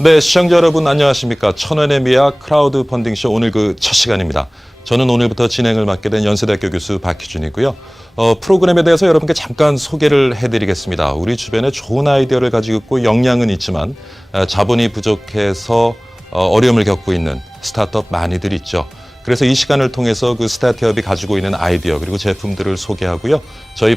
네, 시청자 여러분 안녕하십니까. 천원의 미학 크라우드 펀딩 쇼 오늘 그 첫 시간입니다. 저는 오늘부터 진행을 맡게 된 연세대학교 교수 박희준이고요. 어, 프로그램에 대해서 여러분께 잠깐 소개를 해드리겠습니다. 우리 주변에 좋은 아이디어를 가지고 있고 역량은 있지만 어, 자본이 부족해서 어, 어려움을 겪고 있는 스타트업 많이들 있죠. 그래서 이 시간을 통해서 그 스타트업이 가지고 있는 아이디어 그리고 제품들을 소개하고요. 저희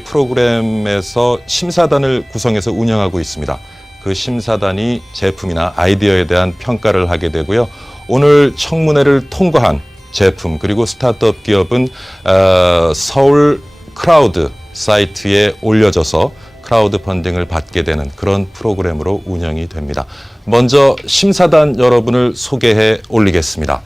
프로그램에서 심사단을 구성해서 운영하고 있습니다. 그 심사단이 제품이나 아이디어에 대한 평가를 하게 되고요. 오늘 청문회를 통과한 제품 그리고 스타트업 기업은 어, 서울 크라우드 사이트에 올려져서 크라우드 펀딩을 받게 되는 그런 프로그램으로 운영이 됩니다. 먼저 심사단 여러분을 소개해 올리겠습니다.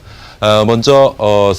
어, 먼저 어,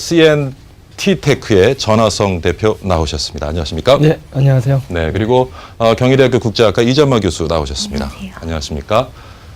CNT 테크의 전화성 대표 나오셨습니다. 안녕하십니까? 네, 안녕하세요. 네, 그리고 어, 경희대학교 국제학과 이전마 교수 나오셨습니다. 안녕하세요. 안녕하십니까?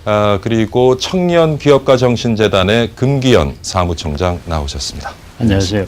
아, 그리고 청년 기업가 정신재단의 금기현 사무총장 나오셨습니다. 안녕하세요.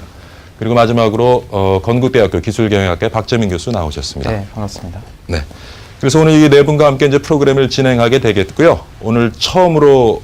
그리고 마지막으로 어, 건국대학교 기술경영학과 박재민 교수 나오셨습니다. 네, 반갑습니다. 네. 그래서 오늘 이 네 분과 함께 이제 프로그램을 진행하게 되겠고요. 오늘 처음으로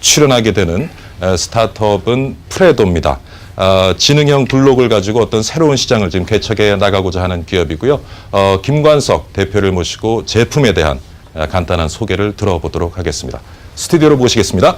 출연하게 되는 에, 스타트업은 프레도입니다. 어, 지능형 블록을 가지고 어떤 새로운 시장을 지금 개척해 나가고자 하는 기업이고요. 어, 김관석 대표를 모시고 제품에 대한 에, 간단한 소개를 들어보도록 하겠습니다. 스튜디오로 모시겠습니다.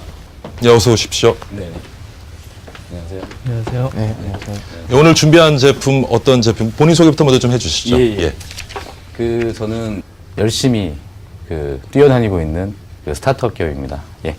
네, 어서 오십시오. 안녕하세요. 네, 안녕하세요. 오늘 준비한 제품 어떤 제품 본인 소개부터 먼저 좀 해주시죠. 예, 예. 그 저는 열심히 그 뛰어다니고 있는 그 스타트업 기업입니다. 예.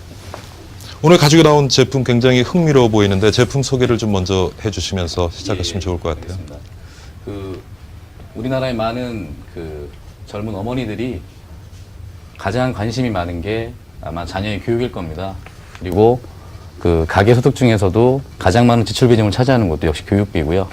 오늘 가지고 나온 제품 굉장히 흥미로워 보이는데 제품 소개를 좀 먼저 해주시면서 시작하시면 예, 좋을 것 같아요. 알겠습니다. 그 우리나라의 많은 그 젊은 어머니들이 가장 관심이 많은 게 아마 자녀의 교육일 겁니다. 그리고 그 가계 소득 중에서도 가장 많은 지출 비중을 차지하는 것도 역시 교육비고요.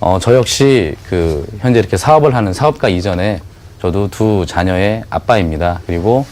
어, 저 역시 그 현재 이렇게 사업을 하는 사업가 이전에 저도 두 자녀의 아빠입니다. 그리고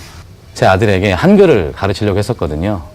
제 아들에게 한글을 가르치려고 했었거든요.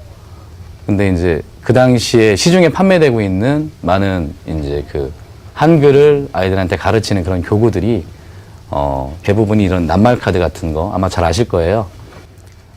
근데 이제 그 당시에 시중에 판매되고 있는 많은 이제 그 한글을 아이들한테 가르치는 그런 교구들이 어 대부분이 이런 낱말 카드 같은 거 아마 잘 아실 거예요.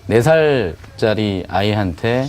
네 살짜리 아이한테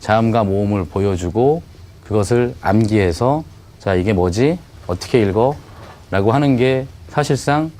자음과 모음을 보여주고 그것을 암기해서 자 이게 뭐지 어떻게 읽어 라고 하는 게 사실상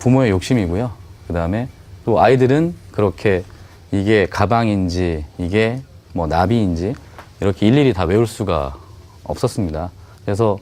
부모의 욕심이고요. 그 다음에 또 아이들은 그렇게 이게 가방인지 이게 뭐 나비인지 이렇게 일일이 다 외울 수가 없었습니다. 그래서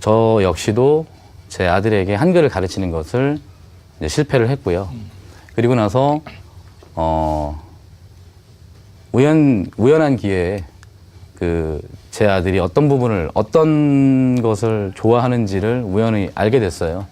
저 역시도 제 아들에게 한글을 가르치는 것을 실패를 했고요. 그리고 나서 어 우연 우연한 기회에 그 제 아들이 어떤 부분을 어떤 것을 좋아하는지를 우연히 알게 됐어요.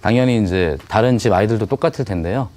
당연히 이제 다른 집 아이들도 똑같을 텐데요.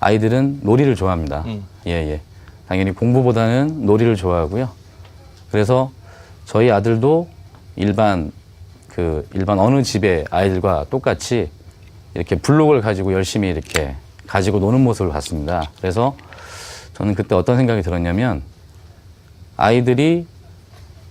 아이들은 놀이를 좋아합니다. 예, 예. 당연히 공부보다는 놀이를 좋아하고요. 그래서 저희 아들도 일반 그 일반 어느 집의 아이들과 똑같이 이렇게 블록을 가지고 열심히 이렇게 가지고 노는 모습을 봤습니다. 그래서 저는 그때 어떤 생각이 들었냐면 아이들이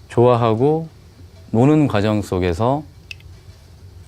좋아하고 노는 과정 속에서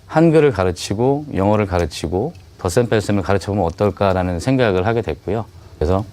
한글을 가르치고 영어를 가르치고 덧셈 뺄셈을 가르쳐 보면 어떨까라는 생각을 하게 됐고요. 그래서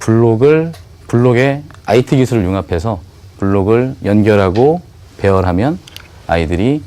블록을 블록에 IT 기술을 융합해서 블록을 연결하고 배열하면 아이들이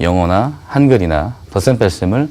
영어나 한글이나 덧셈 뺄셈을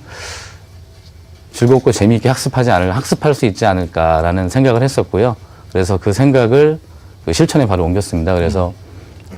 즐겁고 재미있게 학습하지 않을 학습할 수 있지 않을까라는 생각을 했었고요. 그래서 그 생각을 그 실천에 바로 옮겼습니다. 그래서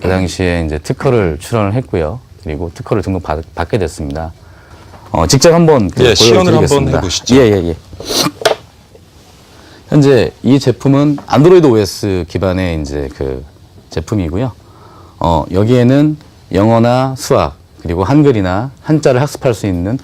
그 당시에 이제 특허를 출원을 했고요. 그리고 특허를 등록 받, 받게 됐습니다. 어, 직접 한번 그 예, 시연을 한번. 해보시죠. 예, 예, 예. 현재 이 제품은 안드로이드 OS 기반의 이제 그 제품이고요. 어, 여기에는 영어나 수학 그리고 한글이나 한자를 학습할 수 있는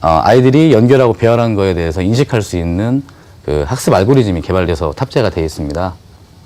어, 아이들이 연결하고 배열한 거에 대해서 인식할 수 있는 그 학습 알고리즘이 개발돼서 탑재가 되어 있습니다.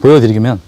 보여드리면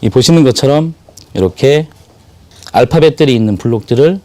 이 보시는 것처럼 이렇게 알파벳들이 있는 블록들을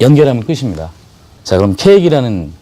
연결하면 끝입니다. 자, 그럼 케이크라는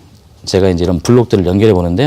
제가 이제 이런 블록들을 연결해 보는데요.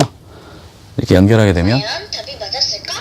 이렇게 연결하게 되면 과연 답이 맞았을까?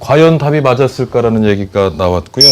과연 답이 맞았을까라는 얘기가 나왔고요.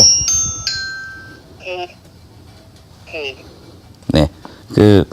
네. 그,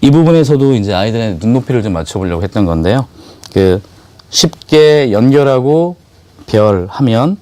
이 부분에서도 이제 아이들의 눈높이를 좀 맞춰보려고 했던 건데요. 그, 쉽게 연결하고 배열하면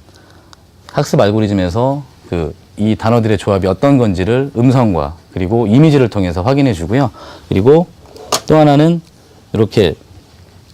학습 알고리즘에서 그 이 단어들의 조합이 어떤 건지를 음성과 그리고 이미지를 통해서 확인해 주고요. 그리고 또 하나는 이렇게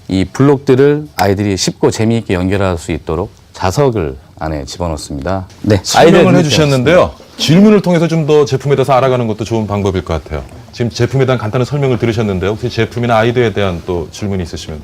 이 블록들을 아이들이 쉽고 재미있게 연결할 수 있도록 자석을 안에 집어넣습니다. 네, 설명을 해주셨는데요. 질문을 통해서 좀 더 제품에 대해서 알아가는 것도 좋은 방법일 것 같아요. 지금 제품에 대한 간단한 설명을 들으셨는데요. 혹시 제품이나 아이디어에 대한 또 질문이 있으시면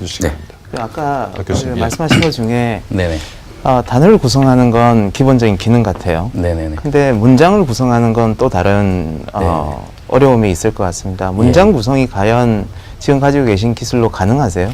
해주시기 네. 바랍니다. 그 아까 박 교수님, 그 예. 말씀하신 것 중에 네네, 어, 단어를 구성하는 건 기본적인 기능 같아요. 네네네. 근데 문장을 구성하는 건 또 다른 어, 어려움이 있을 것 같습니다. 문장 구성이 과연 지금 가지고 계신 기술로 가능하세요?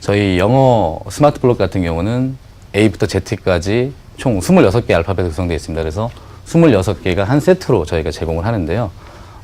저희 영어 스마트 블록 같은 경우는 A부터 Z까지 총 26개 알파벳 구성되어 있습니다. 그래서 26개가 한 세트로 저희가 제공을 하는데요.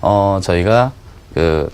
어, 저희가 그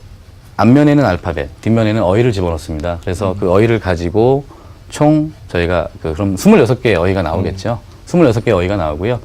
앞면에는 알파벳, 뒷면에는 어휘를 집어넣습니다. 그래서 그 어휘를 가지고 총 저희가 그 그럼 26개의 어휘가 나오겠죠. 26개의 어휘가 나오고요.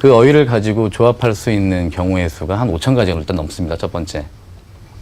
그 어휘를 가지고 조합할 수 있는 경우의 수가 한 5천 가지가 일단 넘습니다. 첫 번째.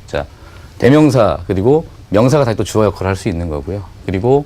자, 대명사 그리고 명사가 다시 또 주어 역할을 할 수 있는 거고요. 그리고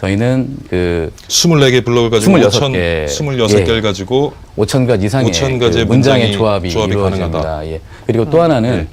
저희는 그 24개 블록을 가지고 26 개. 26개를 예. 가지고 5천 가지 이상의 5,000그 가지의 문장의 조합이, 조합이 이루어집니다. 가능하다. 예. 그리고 또 하나는 예.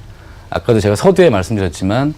아까도 제가 서두에 말씀드렸지만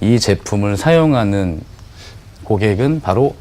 이 제품을 사용하는 고객은 바로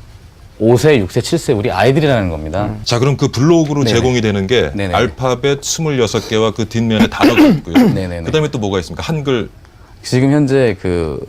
5세, 6세, 7세 우리 아이들이라는 겁니다. 자 그럼 그 블록으로 네네. 제공이 되는 게 네네. 알파벳 26개와 그 뒷면에 단어가 있고요. 네네네. 그다음에 또 뭐가 있습니까? 한글 지금 현재 그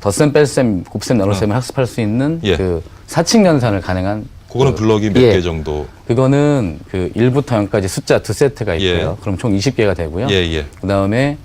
덧셈, 뺄셈, 곱셈, 나눗셈을 학습할 수 있는 예. 그 사칙 연산을 가능한 그거는 그- 블록이 몇 예. 개 정도? 그거는 그 1부터 0까지 숫자 두 세트가 있고요. 예. 그럼 총 20개가 되고요. 예, 예. 그 다음에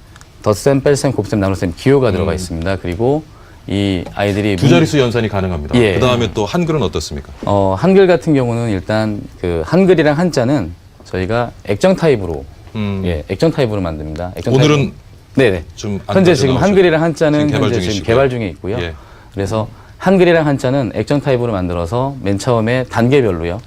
덧셈, 뺄셈, 곱셈, 나눗셈 기호가 음. 들어가 있습니다. 그리고 이 아이들이 두 자릿수 연산이 가능합니다. 예. 그 다음에 또 한글은 어떻습니까? 어, 한글 같은 경우는 일단 그 한글이랑 한자는 저희가 액정 타입으로 음. 예, 액정 타입으로 만듭니다. 액정 오늘은. 네네. 좀 현재 지금 나오죠. 한글이랑 한자는 지금 개발 현재 지금 중이시고요. 개발 중에 있고요. 예. 그래서 한글이랑 한자는 액정 타입으로 만들어서 맨 처음에 단계별로요.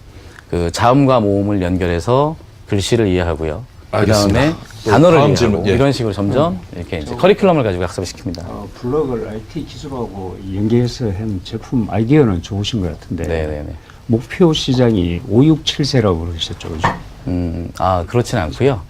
그 자음과 모음을 연결해서 글씨를 이해하고요. 그 알겠습니다. 다음에 또 단어를 다음 이해하고 질문, 예. 이런 식으로 점점 이렇게 이제 커리큘럼을 가지고 학습을 시킵니다. 어, 블록을 IT 기술하고 연계해서 한 제품 아이디어는 좋으신 것 같은데 네 네 네. 목표 시장이 5, 6, 7세라고 그러셨죠, 그죠? 음, 아, 그렇지는 않고요.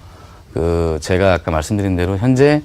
그, 제가 아까 말씀드린 대로 현재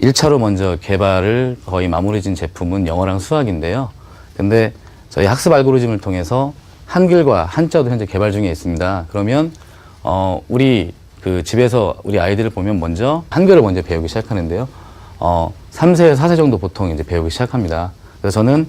1차로 먼저 개발을 거의 마무리 진 제품은 영어랑 수학인데요. 근데 저희 학습 알고리즘을 통해서 한글과 한자도 현재 개발 중에 있습니다. 그러면, 어, 우리 그 집에서 우리 아이들을 보면 먼저 한글을 먼저 배우기 시작하는데요. 어, 3세, 4세 정도 보통 이제 배우기 시작합니다. 그래서 저는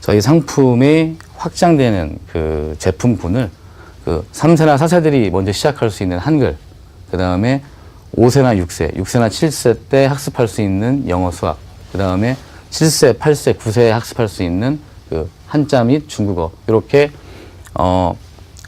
저희 상품의 확장되는 그 제품군을 그 3세나 4세들이 먼저 시작할 수 있는 한글, 그 다음에 5세나 6세, 6세나 7세 때 학습할 수 있는 영어 수학, 그 다음에 7세, 8세, 9세에 학습할 수 있는 그 한자 및 중국어, 이렇게 어,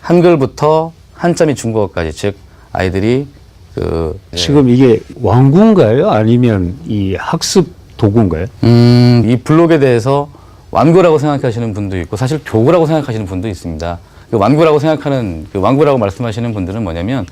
한글부터 한자 및 중국어까지, 즉, 아이들이 그, 지금 이게 왕구인가요? 아니면 이 학습 도구인가요? 음, 이 블록에 대해서 완구라고 생각하시는 분도 있고 사실 교구라고 생각하시는 분도 있습니다. 그 완구라고 생각하는 그 완구라고 말씀하시는 분들은 뭐냐면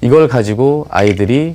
이걸 가지고 아이들이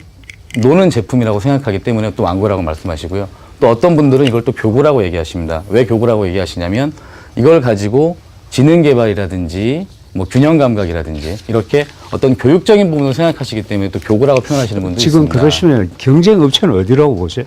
노는 제품이라고 생각하기 때문에 또 완구라고 말씀하시고요. 또 어떤 분들은 이걸 또 교구라고 얘기하십니다. 왜 교구라고 얘기하시냐면 이걸 가지고 지능 개발이라든지 뭐 균형 감각이라든지 이렇게 어떤 교육적인 부분을 생각하시기 때문에 또 교구라고 표현하시는 분도 지금 있습니다. 그러시면 경쟁 업체는 어디라고 보세요?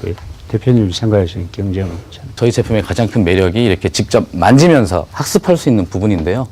그 대표님이 생각하시는 경쟁 업체는? 저희 제품의 가장 큰 매력이 이렇게 직접 만지면서 학습할 수 있는 부분인데요.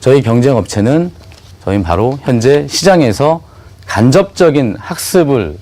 저희 경쟁 업체는 저희는 바로 현재 시장에서 간접적인 학습을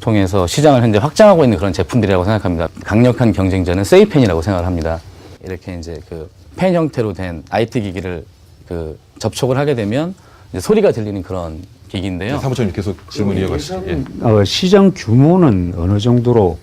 통해서 시장을 현재 확장하고 있는 그런 제품들이라고 생각합니다. 강력한 경쟁자는 세이펜이라고 생각을 합니다. 이렇게 이제 그 펜 형태로 된 IT 기기를 그 접촉을 하게 되면 소리가 들리는 그런 기기인데요. 사무처님 계속 질문 이어가시죠. 예. 어, 시장 규모는 어느 정도로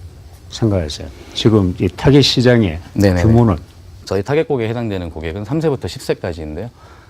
생각하세요? 지금 이 타겟 시장의 네네네. 규모는 저희 타겟 고객에 해당되는 고객은 3세부터 10세까지인데요.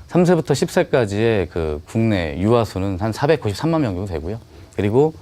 3세부터 10세까지의 그 국내 유아 수는 한 493만 명 정도 되고요. 그리고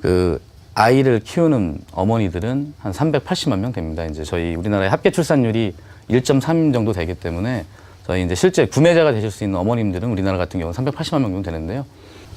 그 아이를 키우는 어머니들은 한 380만 명 됩니다. 이제 저희 우리나라의 합계 출산율이 1.3 정도 되기 때문에 저희 이제 실제 구매자가 되실 수 있는 어머님들은 우리나라 같은 경우는 380만 명 정도 되는데요.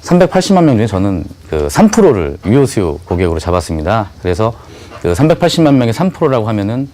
380만 명 중에 저는 그 3%를 유효 수요 고객으로 잡았습니다. 그래서 그 380만 명의 3%라고 하면은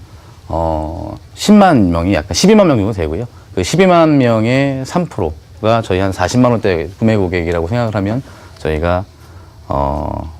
어, 10만 명이 약간 12만 명 정도 되고요. 그 12만 명의 3%가 저희 한 40만 원대 구매 고객이라고 생각을 하면 저희가 어,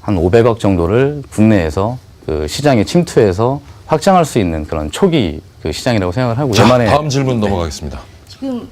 한 500억 정도를 국내에서 그 시장에 침투해서 확장할 수 있는 그런 초기 그 시장이라고 생각을 하고 자, 요만에 다음 질문 넘어가겠습니다. 지금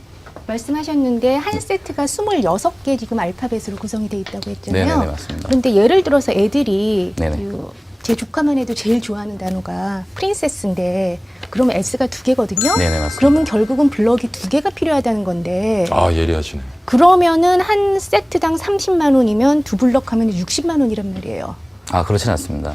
말씀하셨는데 한 세트가 26개 지금 알파벳으로 구성이 돼 있다고 했잖아요. 네네네, 맞습니다. 그런데 예를 들어서 애들이 네네. 그 제 조카만 해도 제일 좋아하는 단어가 프린세스인데 그러면 S가 두 개거든요. 네네, 맞습니다. 그러면 결국은 블럭이 두 개가 필요하다는 건데 아 예리하시네. 그러면은 한 세트당 30만 원이면 두 블럭 하면 60만 원이란 말이에요. 아 그렇진 않습니다.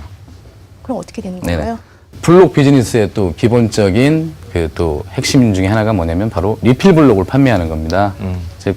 그럼 어떻게 되는 네네. 건가요? 블록 비즈니스의 또 기본적인 그 또 핵심 중에 하나가 뭐냐면 바로 리필 블록을 판매하는 겁니다. 음. 즉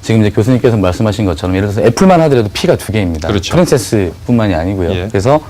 지금 이제 교수님께서 말씀하신 것처럼 예를 들어서 애플만 하더라도 P가 두 개입니다. 그렇죠. 프린세스뿐만이 아니고요. 예. 그래서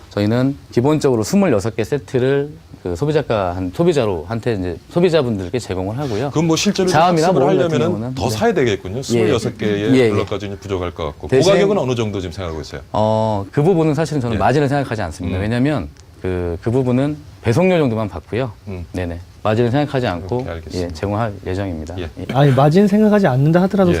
저희는 기본적으로 26개 세트를 그 소비자가 한 소비자로 한테 이제 소비자분들께 제공을 하고요. 그럼 뭐 실제로 자음이나 학습을 하려면은 경우는 더 네. 사야 되겠군요. 26개의 예, 예. 블럭까지 는 부족할 것 같고. 대신- 그 가격은 어느 정도 지금 생각하고 있어요? 어, 그 부분은 사실은 저는 예. 마진을 생각하지 않습니다. 음. 왜냐하면 그, 그 부분은 배송료 정도만 받고요. 음. 네네. 마진을 생각하지 않고 알겠습니다. 예, 제공할 예정입니다. 예. 예. 아니 마진 생각하지 않는다 하더라도 예.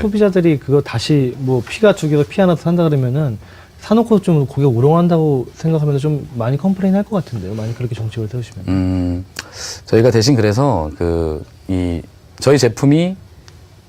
소비자들이 그거 다시 뭐 피가 두 개서 피 하나 더 산다 그러면은 사놓고 좀 고객 우롱한다고 생각하면 좀 많이 컴플레인 할 것 같은데요. 많이 그렇게 정책을 세우시면. 음, 저희가 대신 그래서 그, 이, 저희 제품이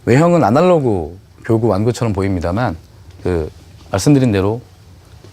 외형은 아날로그 교구 완구처럼 보입니다만 그, 말씀드린 대로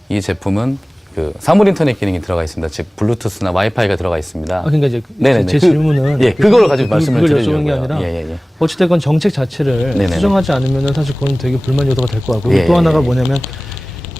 이 제품은 그 사물 인터넷 기능이 들어가 있습니다. 즉, 블루투스나 와이파이가 들어가 있습니다. 아 그러니까 이제 그- 네네네. 제 그- 질문은 예, 그- 그걸 가지고 그- 말씀을 드리려고요. 게 아니라 예, 예, 예. 어찌됐건 정책 자체를 네네네. 수정하지 않으면은 사실 그건 되게 불만 요소가 될 것 같고 예, 또 하나가 예, 예. 뭐냐면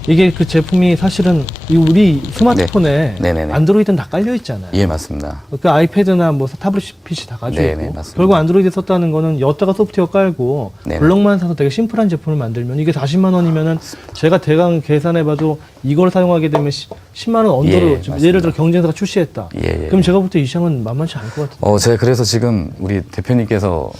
이게 그 제품이 사실은 이 우리 스마트폰에 네. 네네네. 안드로이드는 다 깔려 있잖아요. 예, 맞습니다. 그 아이패드나 뭐 타블릿 PC 다 가지고 네네, 있고 맞습니다. 결국 안드로이드 썼다는 거는 여기다가 소프트웨어 깔고 네네. 블록만 사서 되게 심플한 제품을 만들면 이게 40만 원이면은 제가 대강 계산해봐도 이걸 사용하게 되면 10 만 원 언더로 예. 예를 들어 경쟁사가 출시했다. 예, 예. 그럼 제가 볼 때 이 시장은 만만치 않을 것 같은데. 어, 제가 그래서 지금 우리 대표님께서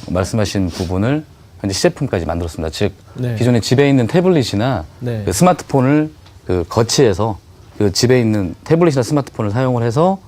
말씀하신 부분을 현재 시제품까지 만들었습니다. 즉, 네. 기존에 집에 있는 태블릿이나 네. 그 스마트폰을 그 거치해서 그 집에 있는 태블릿이나 스마트폰을 사용을 해서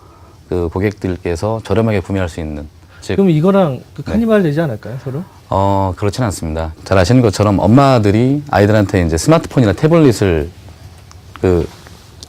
그 고객들께서 저렴하게 구매할 수 있는 즉, 그럼 이거랑 그 네. 카니발 되지 않을까요, 서로? 어, 그렇지는 않습니다. 잘 아시는 것처럼 엄마들이 아이들한테 이제 스마트폰이나 태블릿을 그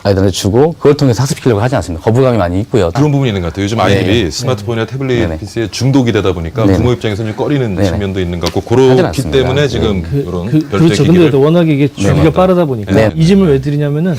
아이들한테 주고 그걸 통해서 학습시키려고 하지 않습니다. 거부감이 많이 있고요. 그런 부분이 있는 것 같아요. 요즘 아이들이 네. 스마트폰이나 태블릿 네네. PC에 중독이 되다 보니까 네네. 부모 입장에서 좀 꺼리는 네네. 측면도 있는 것 같고 그렇기 않습니다. 때문에 지금 그, 이런 그, 별도의 그렇죠. 기기를 근데 워낙에 이게 주기가. 빠르다 보니까 네. 이 질문을 왜 드리냐면은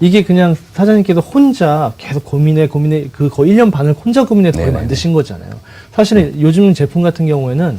이게 그냥 사장님께서 혼자 계속 고민해 고민해 그 거의 1년 반을 혼자 고민해서 거의 네네네. 만드신 거잖아요. 사실은 요즘 제품 같은 경우에는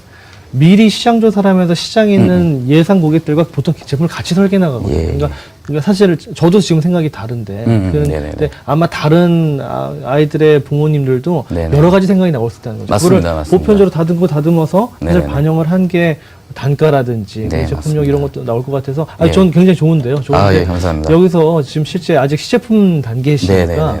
미리 시장 조사를 하면서 시장에 있는 예상 고객들과 보통 제품을 같이 설계 나가거든요. 예. 그러니까, 그러니까 사실 저도 지금 생각이 다른데 음, 그런데 네네네. 아마 다른 아- 아이들의 부모님들도 네네. 여러 가지 생각이 나올 수 있다는 거죠. 맞습니다, 그거를 맞습니다. 보편적으로 다듬고 다듬어서 사실 네네네. 반영을 한 게 단가라든지 네, 제품력. 이런 것도 나올 것 같아서 아니, 예. 전 굉장히 좋은데요. 좋은데 아, 예, 감사합니다. 여기서 지금 실제 아직 시제품 단계시니까.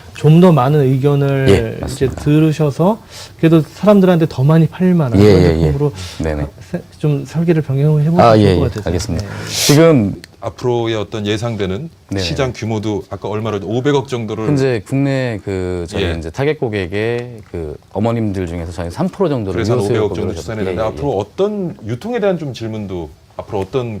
좀 더 많은 의견을 예, 이제. 들으셔서 그래도 사람들한테 더 많이 팔릴 만한 예, 그런 예, 예. 제품으로 네네. 세- 좀 설계를 변경해 보면 아, 예, 것 예. 같아요. 알겠습니다. 네. 지금 앞으로의 어떤 예상되는 네네. 시장 규모도 아까 얼마로 500억 정도를 현재 국내 그 저희 예. 이제 타겟 고객의 그 어머님들 중에서 저희 3% 정도를 그래서 한 유효 수요 500억 정도 고객으로 추산했는데 예, 예, 앞으로 어떤 유통에 대한 좀 질문도 앞으로 어떤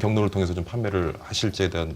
경로를 통해서 좀 판매를 하실지에 대한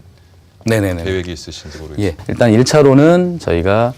네네네. 계획이 있으신지 모르겠어요. 예, 일단 1차로는 저희가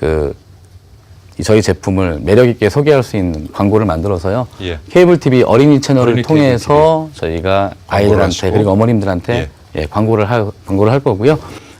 그이 저희 제품을 매력 있게 소개할 수 있는 광고를 만들어서요. 예. 케이블 TV 어린이 채널을 어린이 통해서 저희가 아이들한테 하시고. 그리고 어머님들한테 예. 광고를 할 광고를 할 거고요.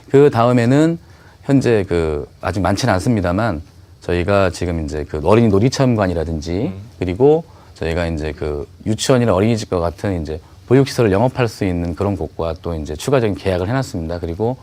그 다음에는 현재 그 아직 많지는 않습니다만 저희가 지금 이제 그 어린이 놀이체험관이라든지 음. 그리고 저희가 이제 그 유치원이나 어린이집과 같은 이제 보육시설을 영업할 수 있는 그런 곳과 또 이제 추가적인 계약을 해놨습니다. 그리고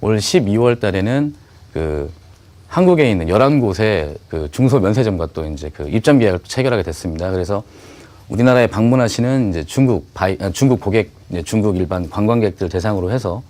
올 12월 달에는 그 한국에 있는 11곳의 그 중소 면세점과 또 이제 그 입점 계약을 또 체결하게 됐습니다. 그래서 우리나라에 방문하시는 이제 중국 바이, 아, 중국 고객, 이제 중국 일반 관광객들 대상으로 해서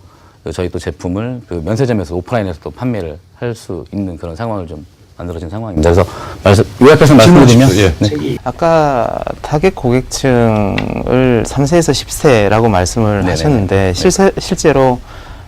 그 저희 또 제품을 그 면세점에서 오프라인에서 또 판매를 할 수 있는 그런 상황을 좀 만들어진 상황입니다. 그래서 말씀, 요약해서 말씀드리면 질문 네. 아까 타겟 고객층을 3세에서 10세라고 말씀을 네네네. 하셨는데 실세, 실제로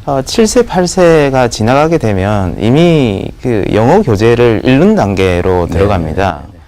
어, 7세, 8세가 지나가게 되면 이미 그 영어 교재를 읽는 단계로 네, 들어갑니다. 네, 네, 네.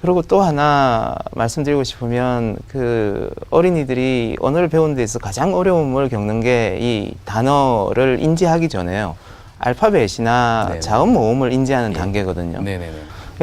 그리고 또 하나 말씀드리고 싶으면 그 어린이들이 언어를 배우는 데 있어서 가장 어려움을 겪는 게 이 단어를 인지하기 전에요. 알파벳이나 네네. 자음 모음을 인지하는 단계거든요. 네네네.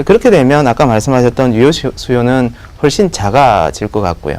그렇게 되면 아까 말씀하셨던 유효 수- 수요는 훨씬 작아질 것 같고요.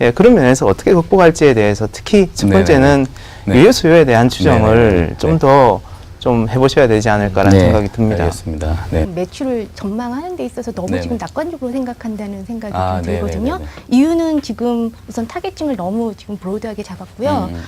예, 그런 면에서 어떻게 극복할지에 대해서 특히 첫. 번째는 네. 유효 수요에 대한 추정을 네네네. 좀 네. 더 좀 해보셔야 되지 않을까라는 네, 생각이 듭니다. 알겠습니다. 네. 매출을 전망하는 데 있어서 너무 네네. 지금 낙관적으로 생각한다는 생각이 아, 좀 들거든요. 네네네네. 이유는 지금 우선 타겟층을 너무 지금 브로드하게 잡았고요. 음,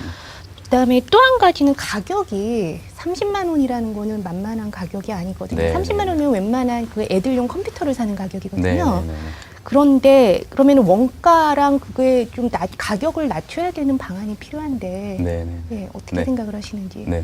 그다음에 또 한 가지는 가격이 30만 원이라는 거는 만만한 가격이 아니거든요. 네, 30만 네. 원이면 웬만한 그 애들용 컴퓨터를 사는 가격이거든요. 네네네. 그런데 그러면 원가랑 그게 좀 낮, 가격을 낮춰야 되는 방안이 필요한데. 예, 어떻게 네. 생각을 하시는지. 네.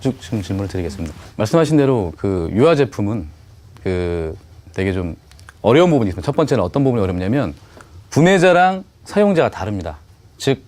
쭉 질문을 드리겠습니다. 말씀하신 대로 그 유아 제품은 그 되게 좀 어려운 부분이 있습니다. 첫 번째는 어떤 부분이 어렵냐면 구매자랑 사용자가 다릅니다. 즉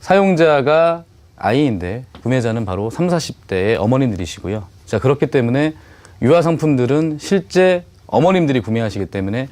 사용자가 아이인데 구매자는 바로 3, 40대의 어머님들이시고요. 자, 그렇기 때문에 유아 상품들은 실제 어머님들이 구매하시기 때문에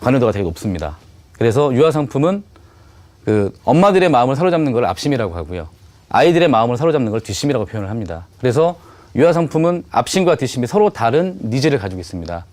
관여도가 되게 높습니다. 그래서 유아 상품은 그 엄마들의 마음을 사로잡는 걸 앞심이라고 하고요. 아이들의 마음을 사로잡는 걸 뒷심이라고 표현을 합니다. 그래서 유아 상품은 앞심과 뒷심이 서로 다른 니즈를 가지고 있습니다.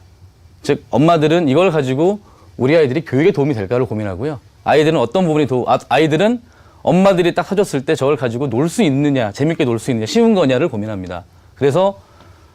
즉 엄마들은 이걸 가지고 우리 아이들이 교육에 도움이 될까를 고민하고요. 아이들은 어떤 부분이 도 아, 아이들은 엄마들이 딱 사줬을 때 저걸 가지고 놀 수 있느냐, 재밌게 놀 수 있느냐, 쉬운 거냐를 고민합니다. 그래서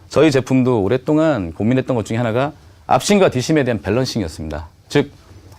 저희 제품도 오랫동안 고민했던 것 중에 하나가 앞심과 뒷심에 대한 밸런싱이었습니다. 즉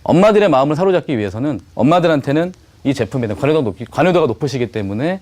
엄마들의 마음을 사로잡기 위해서는 엄마들한테는 이 제품에 대한 관여도가, 높, 관여도가 높으시기 때문에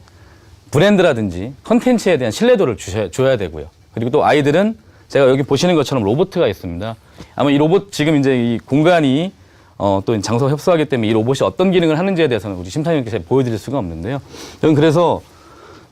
브랜드라든지 컨텐츠에 대한 신뢰도를 주셔야, 줘야 되고요. 그리고 또 아이들은 제가 여기 보시는 것처럼 로봇가 있습니다. 아마 이 로봇 지금 이제 이 공간이 어, 또 장소가 협소하기 때문에 이 로봇이 어떤 기능을 하는지에 대해서는 우리 심사위원께서 보여드릴 수가 없는데요. 저는 그래서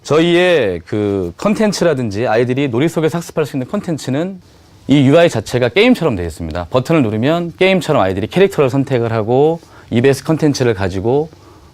저희의 그 컨텐츠라든지 아이들이 놀이 속에서 학습할 수 있는 컨텐츠는 이 UI 자체가 게임처럼 되어 있습니다. 버튼을 누르면 게임처럼 아이들이 캐릭터를 선택을 하고 EBS 컨텐츠를 가지고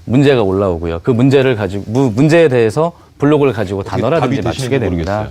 문제가 올라오고요. 그 문제를 가지고 무- 문제에 대해서 블록을 가지고 단어라든지 맞추게 됩니다.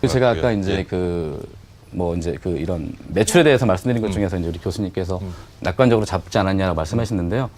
그리고 제가 아까 예. 이제 그뭐 이제 그 이런 매출에 대해서 말씀드린 음. 것 중에서 이제 우리 교수님께서 낙관적으로 잡지 않았냐라고 말씀하셨는데요.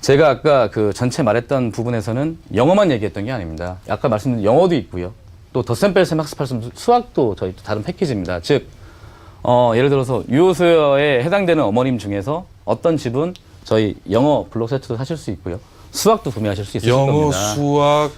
제가 아까 그 전체 말했던 부분에서는 영어만 얘기했던 게 아닙니다. 아까 말씀드린 영어도 있고요. 또 덧셈뺄셈 학습할 수 있는 수학도 저희 또 다른 패키지입니다. 즉, 어, 예를 들어서 유효수여에 해당되는 어머님 중에서 어떤 집은 저희 영어 블록 세트도 사실 수 있고요. 수학도 구매하실 수 있을 영어, 겁니다. 수학,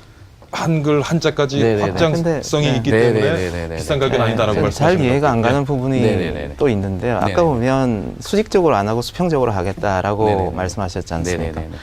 한글, 한자까지 네네네. 확장성이 근데- 있기 네. 때문에 네네네네네. 비싼 가격은 네. 아니다라고 잘 말씀하시는 이해가 안. 가는 부분이 네네네네. 또 있는데요. 아까 네네. 보면 수직적으로 안 하고 수평적으로 하겠다라고 네네네. 말씀하셨지 않습니까? 네네네.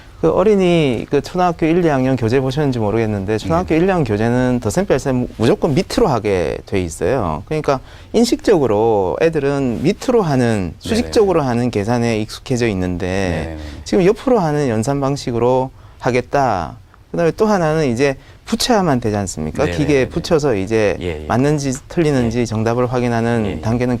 그 어린이 그 초등학교 1, 2학년 교재 보셨는지 모르겠는데 초등학교 네. 1, 2학년 교재는 덧셈뺄셈 무조건 밑으로 하게 돼 있어요. 그러니까 인식적으로 애들은 밑으로 하는 수직적으로 하는 계산에 익숙해져 있는데 네네네. 지금 옆으로 하는 연산 방식으로 하겠다. 그다음에 또 하나는 이제 붙여야만 되지 않습니까? 네네네네. 기계에 붙여서 이제 예, 예. 맞는지 틀리는지 정답을 확인하는 예, 예. 단계는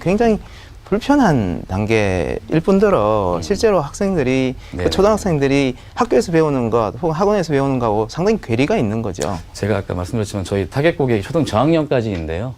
굉장히 불편한 단계일 뿐더러 음. 실제로 학생들이 그 네네. 초등학생들이 학교에서 배우는 것 혹은 학원에서 배우는 거하고 상당히 괴리가 있는 거죠. 제가 아까 말씀드렸지만 저희 타겟 고객이 초등 저학년까지인데요.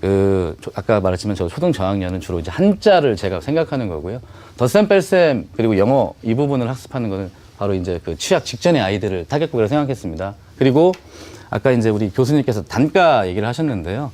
그 초- 아까 말했지만 저 초등 저학년은 주로 이제 한자를 제가 생각하는 거고요. 덧셈 뺄셈 그리고 영어 이 부분을 학습하는 거는 바로 이제 그 취학 직전의 아이들을 타겟 고객으로 생각했습니다. 그리고 아까 이제 우리 교수님께서 단가 얘기를 하셨는데요.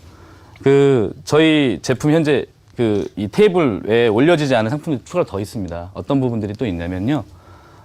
그 저희 제품 현재 그 이 테이블에 올려지지 않은 상품이 추가로 더 있습니다. 어떤 부분들이 또 있냐면요.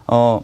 어,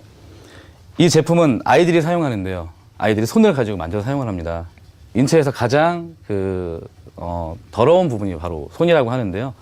이 제품은 아이들이 사용하는데요. 아이들이 손을 가지고 만져서 사용을 합니다. 인체에서 가장 그, 어, 더러운 부분이 바로 손이라고 하는데요.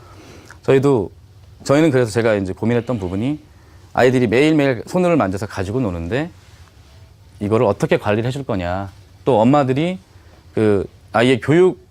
저희도, 저희는 그래서 제가 이제 고민했던 부분이 아이들이 매일매일 손을 만져서 가지고 노는데 이거를 어떻게 관리를 해줄 거냐. 또 엄마들이 그 아이의 교육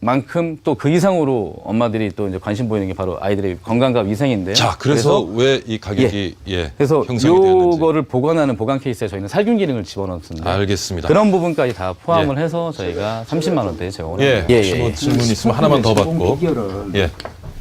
만큼 또 그 이상으로 엄마들이 또 이제 관심 보이는 게 바로 아이들의 건강과 위생인데요. 자, 그래서, 왜 이 가격이 예, 그래서 형성이 되었는지 요거를 보관하는 보관 케이스에 저희는 살균 기능을 집어넣습니다. 알겠습니다. 그런 부분까지 다 포함을 해서 저희가 30만 원대에 제공을 예, 합니다. 혹시 뭐 질문 있으면 하나만 더 받고 비결은 예,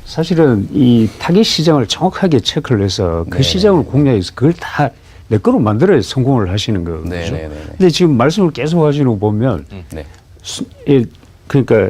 사실은 이 타겟 시장을 정확하게 체크를 해서 그 네네. 시장을 공략해서 그걸 다 내 거로 만들어야 성공을 하시는 거죠. 네, 네, 네, 네. 근데 지금 말씀을 계속 하시는 거 보면 네. 수, 예, 그러니까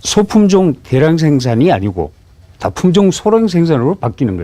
소품종 대량 생산이 아니고 다 품종 소량 생산으로 바뀌는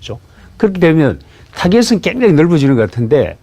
거죠. 그렇게 되면 타겟은 굉장히 넓어지는 것 같은데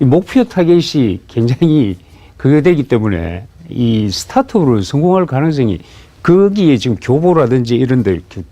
이 목표 타겟이 굉장히 그게 되기 때문에 이 스타트업으로 성공할 가능성이 거기에 지금 교보라든지 이런 데 그-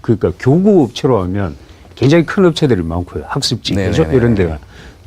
그러니까 교구 업체로 하면 굉장히 큰 업체들이 많고요. 학습지 그죠? 네네네. 이런 데가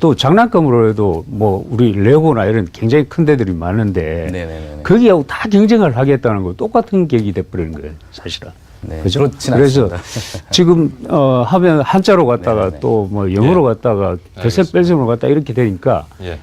또 장난감으로 해도 뭐 우리 레고나 이런 굉장히 큰 데들이 많은데 네네네. 거기하고 다 경쟁을 하겠다는 거 똑같은 격이 돼버리는 거예요, 사실은. 네, 그죠? 그렇진 그래서 않습니다. 지금 어 하면 한자로 갔다가 네네네. 또뭐 영어로 갔다가 대세. 뺄셈으로 갔다 이렇게 되니까 예.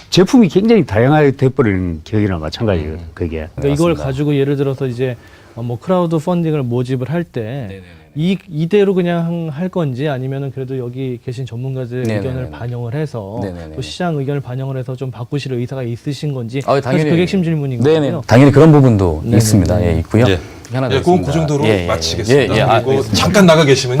제품이 굉장히 다양하게 돼버리는 격이나 마찬가지예요. 그게. 그러니까 이걸. 가지고 예를 들어서 이제 어, 뭐 크라우드 펀딩을 모집을 할 때. 이 이대로 그냥 할 건지 아니면은 그래도 여기 계신 전문가들의 네네네네. 의견을 반영을 해서 네네네. 또 시장 의견을 반영을 해서 좀 바꾸실 의사가 있으신 건지 아, 당연히- 그게 핵심 질문이거든요. 네네. 당연히 그런 부분도 네네. 있습니다. 예, 있고요. 예. 하나 더 예, 그건 있습니다. 그 정도로 예, 예, 예. 마치겠습니다. 예, 예. 아, 그리고 알겠습니다. 잠깐 나가 계시면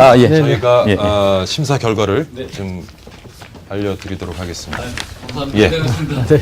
아, 예. 저희가 예, 예. 아, 심사 결과를 좀 알려드리도록 하겠습니다. 예. 네.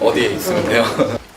어디에 있으면 돼요?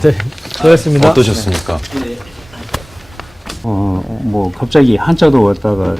네. 수고하셨습니다. 어떠셨습니까? 어, 뭐 갑자기 한자도 왔다가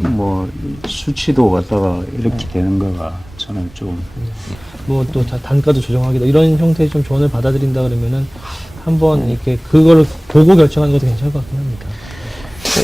뭐 수치도 왔다가 이렇게 되는 거가 저는 좀 뭐 또 단가도 조정하기도 이런 형태의 좀 조언을 받아들인다 그러면은 한번 이렇게 그거를 보고 결정하는 것도 괜찮을 것 같긴 합니다.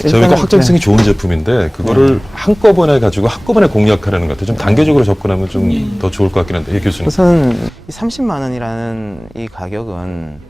저희가 일단은- 확장성이 좋은 제품인데 그거를 한꺼번에 가지고 한꺼번에 공략하려는 것 같아요. 좀 단계적으로 접근하면 좀 더 좋을 것 같긴 한데, 예, 교수님. 우선 이 30만 원이라는 이 가격은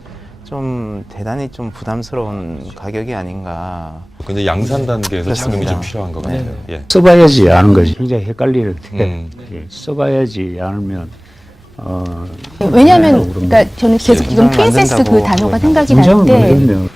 좀 대단히 좀 부담스러운 가격이 아닌가. 근데 양산 단계에서 자금이 그렇습니다. 좀 필요한 것 같아요. 예. 써봐야지 아는 거지. 굉장히 헷갈리는데 음. 예, 써봐야지 않으면 어, 왜냐하면 그런 그러니까 저는 계속 지금 예. 문장을 프린세스 그 만든다고 단어가 생각이 나는데 모르겠네요.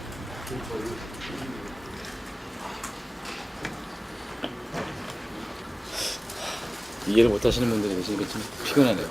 이해를 못 하시는 분들이 계시니까 좀 피곤하네요.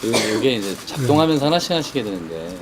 그리고 이게 이제 작동하면서 하나씩 해야 되는데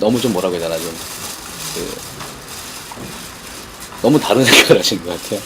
너무 좀 뭐라고 해야 되나 좀 그, 너무 다른 생각을 하시는 것 같아요.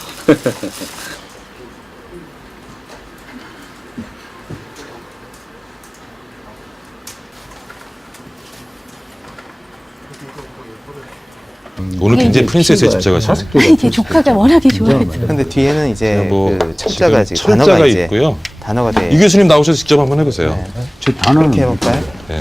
오늘 네, 굉장히 네. 프린세스에 개가 아니 제 조카가 워낙에 좋아해서 근데 뒤에는 이제 뭐 그 철자가 지금 지금 철자가 단어가 이제 있고요. 단어가 돼. 이 교수님 나오셔서 직접 한번 해보세요. 네. 저 단어는 그렇게 해볼까요? 예.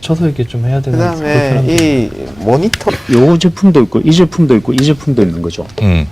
쳐서 이렇게 좀 해야 되는 그다음에 이 모니터 요 제품도 있고 이 제품도 있고 이 제품도 있는 거죠. 음.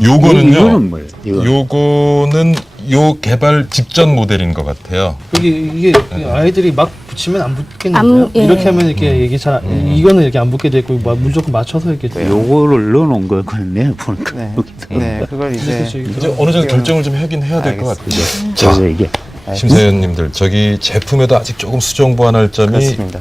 이- 요거는요. 이거는 뭐예요? 이거 요거는 요 개발 직전 모델인 것 같아요. 이게 이게 아이들이 막 붙이면 안 붙겠는데요? 안- 예. 이렇게 하면 이렇게 얘기 잘 안- 음. 이거는 이렇게 안 붙게 돼 있고 뭐 무조건 맞춰서 이렇게 돼. 요거를 넣어놓은 거거든요. 보니까 네. 네 그걸 이제 이제 어느 정도 결정을 좀 하긴 해야 될 것 같아요. 그래서 이게 심사위원님들 저기 제품에도 아직 조금 수정 보완할 점이 그렇습니다.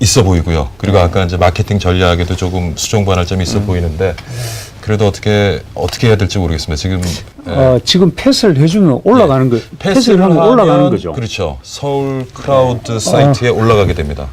있어 보이고요. 그리고 아까 이제 마케팅 전략에도 조금 수정 보완할 점이 있어 보이는데 그래도 어떻게 어떻게 해야 될지 모르겠습니다. 지금 예, 어, 지금 패스를 해주면 올라가는 거 패스를 하면 올라가는 거죠. 그렇죠. 서울 크라우드 사이트에 올라가게 됩니다.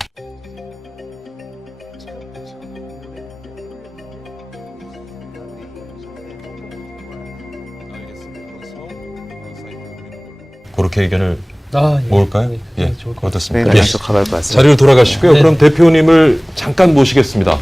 그렇게 의견을 아, 예. 모을까요? 네, 예, 네, 좋을 것 어떻습니까? 저희가 예. 계속 가볼 것 같습니다. 자리로 돌아가시고요. 네. 그럼 대표님을 잠깐 모시겠습니다.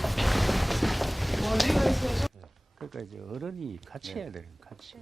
그러니까 이제 어른이 같이 해야 돼요. 같이.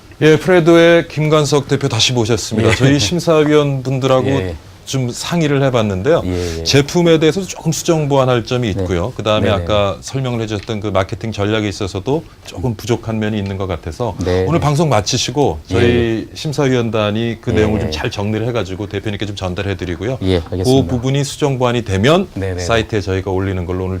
예, 프레도의 김관석 대표 다시 모셨습니다. 저희 심사위원 분들하고 예. 좀 상의를 해봤는데요. 예, 예. 제품에 대해서도 조금 수정 보완할 점이 있고요. 그 다음에 네, 아까 설명을 해주셨던 그 마케팅 전략에 있어서도 조금 부족한 면이 있는 것 같아서 네. 오늘 방송 마치시고 저희 심사위원단이 그 예. 내용을 좀 잘 정리를 해가지고 대표님께 좀 전달해드리고요. 예, 그 알겠습니다. 부분이 수정 보완이 되면 네, 네, 사이트에 저희가 올리는 걸로 오늘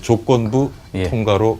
조건부 예. 통과로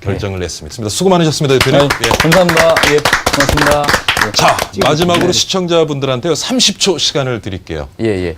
결정을 냈습니다. 수고 많으셨습니다, 대표님. 아유, 예. 감사합니다. 예, 고맙습니다. 자, 마지막으로 시청자분들한테요. 30초 시간을 드릴게요. 예, 예.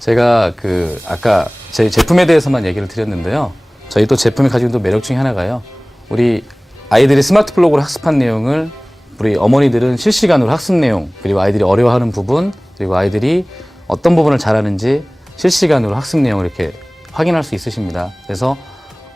제가 그 아까 제 제품에 대해서만 얘기를 드렸는데요. 저희 또 제품이 가지고 있는 또 매력 중에 하나가요. 우리 아이들이 스마트 블록으로 학습한 내용을 우리 어머니들은 실시간으로 학습 내용 그리고 아이들이 어려워하는 부분 그리고 아이들이 어떤 부분을 잘하는지 실시간으로 학습 내용을 이렇게 확인할 수 있으십니다. 그래서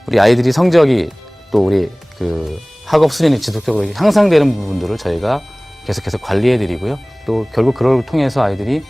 우리 아이들이 성적이 또 우리 그 학업 수준이 지속적으로 향상되는 부분들을 저희가 계속해서 관리해 드리고요. 또 결국 그걸 통해서 아이들이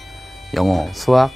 영어, 수학,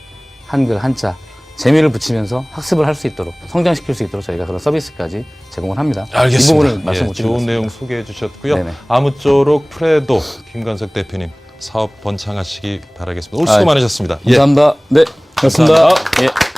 한글, 한자 재미를 붙이면서 학습을 할 수 있도록 성장시킬 수 있도록 저희가 그런 서비스까지 제공을 합니다. 이 부분을 말씀 예, 못 좋은. 내용 소개해 주셨고요. 네네. 아무쪼록 프레도 김관석 대표님 사업 번창하시기 바라겠습니다. 오늘 수고 아이, 많으셨습니다. 예. 감사합니다. 네, 고맙습니다. 감사합니다. 예.